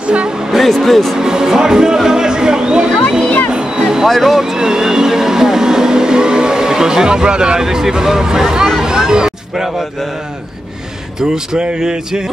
Ксюша. Please, please. I wrote you. Because you know, brother, I receive a lot of mail. В проводах тусклый ветер.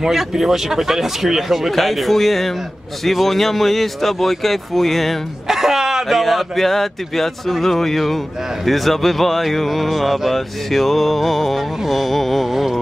Мой переводчик по-итальянски уехал в Италию. Кайфуем, сегодня мы с тобой кайфуем. А, я опять тебя целую и забываю обо всем.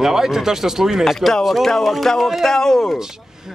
Давай ты то, что с Луиной. Октаву, октаву, октаву, октаву.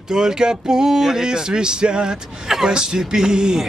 Только пули свистят по степи.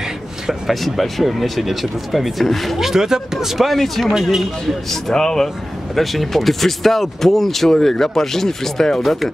Спасибо большое, у меня сегодня что-то с памятью. Что-то с памятью моей стало. А дальше не помню. Ты фристайл полный человек, да? По жизни фристайл, да ты?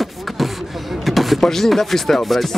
Ты по жизни, да, фристайл, братец?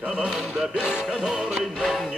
команда, без которой нам